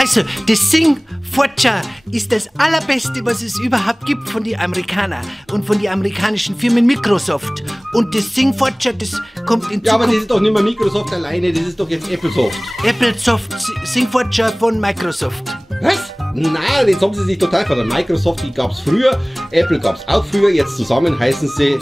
Also, das Sing Forger ist das allerbeste, was es überhaupt gibt von den Amerikanern und von den amerikanischen Firmen Microsoft. Und das Sing Forger, das kommt in Ja, aber das Zukunft. ist doch nicht mehr Microsoft alleine, das ist doch jetzt Applesoft. Applesoft Sing Forger von Microsoft. Was? Nein, jetzt haben sie sich total vertan. Microsoft, die gab's früher, Apple gab's auch früher, jetzt zusammen heißen sie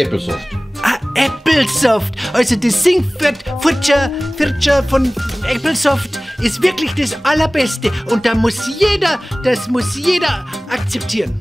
Applesoft. Ah, Applesoft. Also das Sing Forger von Applesoft ist wirklich das allerbeste. Und da muss jeder, das muss jeder akzeptieren.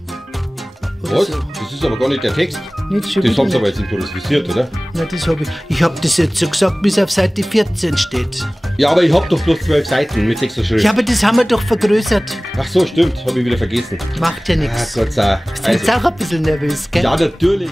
Oder Was? so. Das ist aber gar nicht der Text. Nicht schon Das haben sie aber jetzt improvisiert, oder? Na, das habe ich. Ich habe das jetzt so gesagt, bis auf Seite 14 steht. Ja, aber ich hab doch bloß zwölf Seiten mit sechser Schrift. Ja, aber das haben wir doch vergrößert. Ach so, stimmt, habe ich wieder vergessen. Macht ja Ah, nichts. Gott sei Du bist also, auch ein bisschen nervös, gell? Ja, natürlich.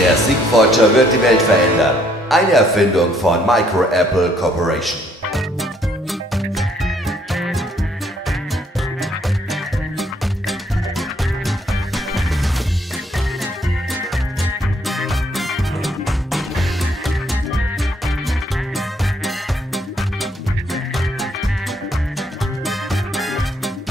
Der Sigforger wird die Welt verändern. Eine Erfindung von Micro Apple Corporation.